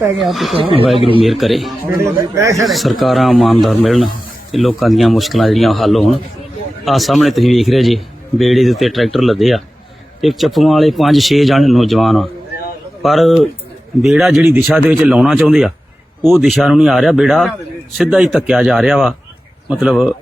ਪੈ ਗਿਆ ਪਿੱਛੋਂ ਵਾਹਿਗੁਰੂ ਮਿਹਰ ਕਰੇ। ਸਰਕਾਰਾਂ, ਇਮਾਨਦਾਰ ਮਿਲਣ ਤੇ ਲੋਕਾਂ ਦੀਆਂ ਮੁਸ਼ਕਲਾਂ ਜਿਹੜੀਆਂ ਹੱਲ ਹੋਣ। ਆ ਸਾਹਮਣੇ ਤੁਸੀਂ ਵੇਖ ਰਹੇ ਜੀ, ਬੇੜੇ ਦੇ ਉੱਤੇ ਟਰੈਕਟਰ ਲੱਦੇ ਆ। ਤੇ ਚੱਪਾਂ ਵਾਲੇ 5-6 ਜਣ ਨੌਜਵਾਨ ਆ। ਪਰ ਬੇੜਾ ਜਿਹੜੀ ਦਿਸ਼ਾ ਦੇ ਵਿੱਚ ਲਾਉਣਾ ਚਾਹੁੰਦੇ ਆ, ਉਹ ਦਿਸ਼ਾ ਨੂੰ ਨਹੀਂ ਆ ਰਿਹਾ। ਬੇੜਾ ਸਿੱਧਾ ਹੀ ਧੱਕਿਆ ਜਾ ਰਿਹਾ ਵਾ। ਮਤਲਬ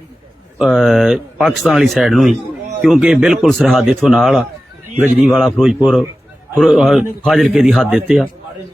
ਪਾਕਿਸਤਾਨ ਵਾਲੀ ਸਾਈਡ ਨੂੰ ਹੀ। ਕਿਉਂਕਿ ਬਿਲਕੁਲ ਸਰਹੱਦ ਇੱਥੋਂ ਨਾਲ ਆ। ਗਜਨੀ ਵਾਲਾ ਫਿਰੋਜ਼ਪੁਰ, ਫਿਰੋ- ਫਾਜ਼ਿਲਕੇ ਦੀ ਹੱਦ ਦਿੱਤੇ ਆ।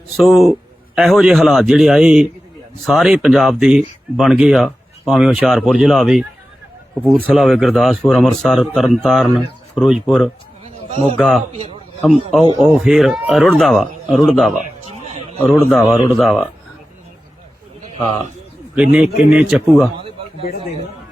ਸੋ ਇਹੋ ਜਿਹੇ ਹਾਲਾਤ ਜਿਹੜੇ ਆ, ਇਹ ਸਾਰੇ ਪੰਜਾਬ ਦੇ ਬਣ ਗਏ ਆ, ਭਾਵੇਂ ਹੁਸ਼ਿਆਰਪੁਰ ਜ਼ਿਲ੍ਹਾ ਹੋਵੇ, ਕਪੂਰਥਲਾ ਹੋਵੇ, ਗੁਰਦਾਸਪੁਰ, ਅੰਮ੍ਰਿਤਸਰ, ਤਰਨਤਾਰਨ, ਫਿਰੋਜ਼ਪੁਰ, ਮੋਗਾ, ਹਮ, ਉਹ ਉਹ ਫੇਰ ਰੁੜਦਾ ਵਾ ਰੁੜਦਾ ਵਾ ਰੁੜਦਾ ਵਾ ਰੁੜਦਾ ਵਾ ਹਾਂ, ਕਿੰਨੇ ਕਿੰਨੇ ਚੱਪੂ ਆ?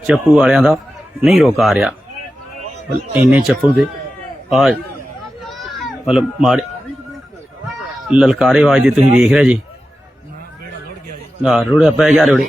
ਚੱਪੂ ਵਾਲਿਆਂ ਦਾ ਨਹੀਂ ਰੋਕ ਆ ਰਿਹਾ। ਇੰਨੇ ਚੱਪੂ ਦੇ, ਆ, ਮਤਲਬ ਮਾੜੇ ਲਲਕਾਰੇ ਵਾਜ ਦੇ ਤੁਸੀਂ ਵੇਖ ਰਹੇ ਜੀ। ਆ ਰੋੜਿਆ ਪੈ ਗਿਆ ਰੋੜੇ।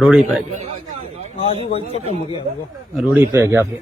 ਰੋੜੀ ਪੈ ਗਿਆ। ਆ ਜੂ ਬਾਈ ਤੇ ਘੁੰਮ ਕੇ ਆਊਗਾ। ਰੋੜੀ ਪੈ ਗਿਆ ਫਿਰ।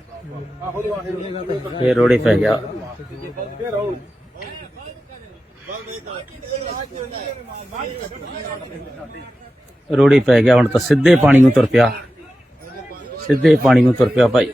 ਫਿਰ ਰੋੜੀ ਪੈ ਗਿਆ। ਰੋੜੀ ਪੈ ਗਿਆ ਹੁਣ ਤਾਂ ਸਿੱਧੇ ਪਾਣੀ ਨੂੰ ਤੁਰ ਪਿਆ। ਸਿੱਧੇ ਪਾਣੀ ਨੂੰ ਤੁਰ ਪਿਆ ਭਾਈ।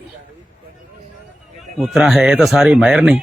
ਉਤਰਾ ਹੈ ਤਾਂ ਸਾਰੇ ਮਾਹਿਰ ਨੇ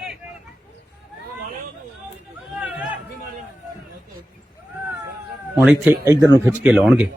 ਹੁਣ ਇੱਥੇ ਇਧਰ ਨੂੰ ਖਿੱਚ ਕੇ ਲਾਉਣਗੇ।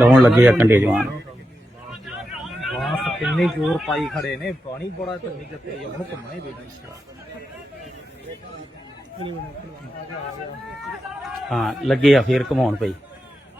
ਲਾਉਣ ਲੱਗੇ ਆ ਕੰਡੇ ਜਵਾਨ। ਲੱਗੇ ਆ ਫੇਰ ਘਮਾਉਣ ਪਈ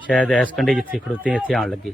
ਸ਼ਾਇਦ ਐਸ ਕੰਡੇ ਜਿੱਥੇ ਖੜੋਤੇ ਇੱਥੇ ਆਣ ਲੱਗੇ।